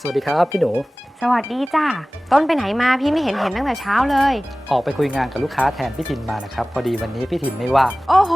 สวัสดีครับพี่หนู สวัสดีจ้าต้นไปไหนมาพี่ไม่เห็นเห็นตั้งแต่เช้าเลย ออกไปคุยงานกับลูกค้าแทนพี่ทินมานะครับ พอดีวันนี้พี่ทินไม่ว่างโอ้โห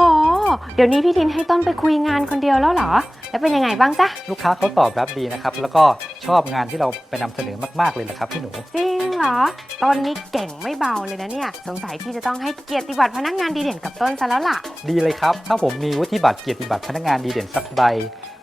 เดี๋ยวนี้พี่ทินให้ต้นไปคุยงานคนเดียวแล้วเหรอ แล้วเป็นยังไงบ้างจ๊ะลูกค้าเขาตอบรับดีนะครับ แล้วก็ชอบงานที่เราไปนำเสนอมาก ๆเลยนะครับพี่หนู จริง เหรอ ต้นนี้เก่งไม่เบาเลยนะเนี่ย สงสัยพี่จะต้องให้เกียรติบัตรพนักงานดีเด่นกับต้นซะแล้วล่ะ ดีเลยครับ ถ้าผมมีวุฒิบัตรเกียรติบัตรพนักงานดีเด่นสักใบ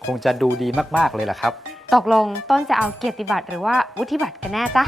คงจะดูดีมากๆเลยล่ะครับ ตกลงต้นจะเอาเกียรติบัตรหรือว่าวุฒิบัตรกันแน่จ๊ะ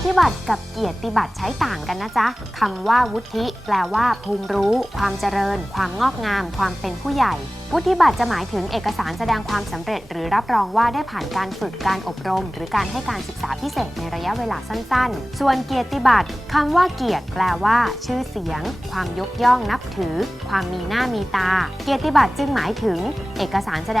วุฒิบัตรกับเกียรติบัตรใช้ต่างกันนะจ๊ะคำว่าวุฒิแปลว่า ภูมิรู้ ความเจริญ ความงอกงาม ความเป็นผู้ใหญ่ วุฒิบัตรจะหมายถึงเอกสารแสดงความสำเร็จ หรือรับรองว่าได้ผ่านการฝึกการอบรม หรือการให้การศึกษาพิเศษในระยะเวลาสั้น ๆ ส่วนเกียรติบัตรคำว่าเกียรติแปลว่า ชื่อเสียง ความยกย่องนับถือ ความมีหน้ามีตา เกียรติบัตรจึงหมายถึง เอกสารแสด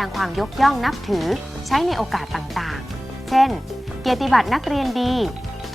งความยกย่องนับถือ ใช้ในโอกาสต่างๆ เช่น เกียรติบัตรนักเรียนดี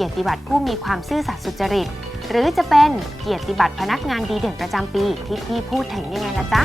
กียรติบัตรผู้มีความซื่อสัตย์สุจริต หรือจะเป็นเกียรติบัตรพนักงานดีเด่นประจำปีที่พี่พูดถึงยังไงล่ะจ๊ะ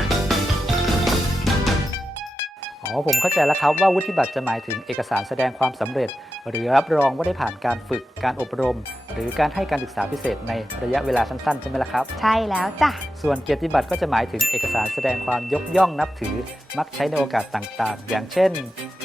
อ๋อผมเข้าใจแล้วครับว่าวุฒิบัตรจะหมายถึงเอกสารแสดงความสำเร็จ หรือรับรองว่าได้ผ่านการฝึกการอบรม หรือการให้การศึกษาพิเศษในระยะเวลาสั้นๆใช่ไหมล่ะครับ ใช่แล้วจ้ะ ส่วนเกียรติบัตรก็จะหมายถึงเอกสารแสดงความยกย่องนับถือ มักใช้ในโอกาสต่างๆ อย่างเช่น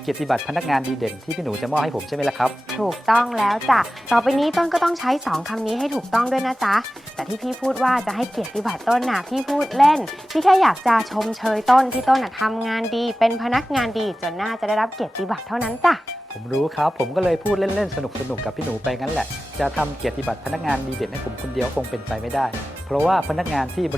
เกียรติบัตรพนักงานดีเด่นที่พี่หนูจะมอบให้ผมใช่ไหมล่ะครับ ถูกต้องแล้วจ้ะ ต่อไปนี้ต้นก็ต้องใช้ 2คำนี้ให้ถูกต้องด้วยนะจ๊ะ แต่ที่พี่พูดว่าจะให้เกียรติบัตรต้นน่ะพี่พูดเล่น พี่แค่อยากจะชมเชยต้นที่ต้นน่ะทำงานดี เป็นพนักงานดีจนน่าจะได้รับเกียรติบัตรเท่านั้นจ้ะ ผมรู้ครับ ผมก็เลยพูดเล่นๆสนุกๆกับพี่หนูไปงั้นแหละ จะทำเกียรติบัตรพนักงานดีเด่นให้ผมคนเดียวคงเป็นไปไม่ได้ เพราะว่าพนักงานที่บ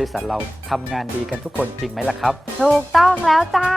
ริษัทเราทำงานดีกันทุกคนจริงไหมล่ะครับ ถูกต้องแล้วจ้า